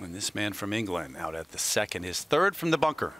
And this man from England out at the second, his third from the bunker.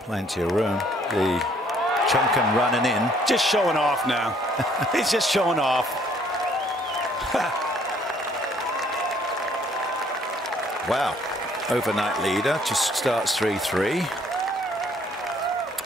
Plenty of room. The Chunkin running in. Just showing off now. He's just showing off. wow. Overnight leader just starts 3-3.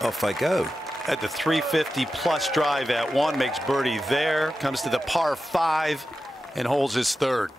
Off I go. At the 350 plus drive at one makes birdie there. Comes to the par five and holds his third.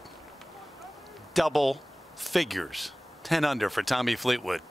Double figures. 10 under for Tommy Fleetwood.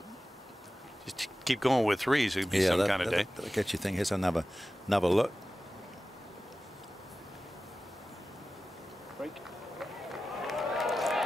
Just keep going with threes. It'd be yeah, some that, kind of that, day. That'll get you thinking. Here's another, another look.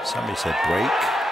Somebody said break.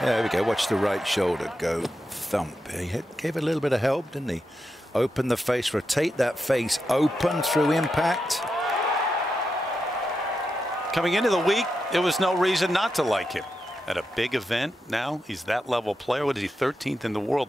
There we go. Watch the right shoulder go thump. He hit, gave a little bit of help, didn't he? Open the face, rotate that face open through impact. Coming into the week, there was no reason not to like him. At a big event now, he's that level player. What is he, 13th in the world?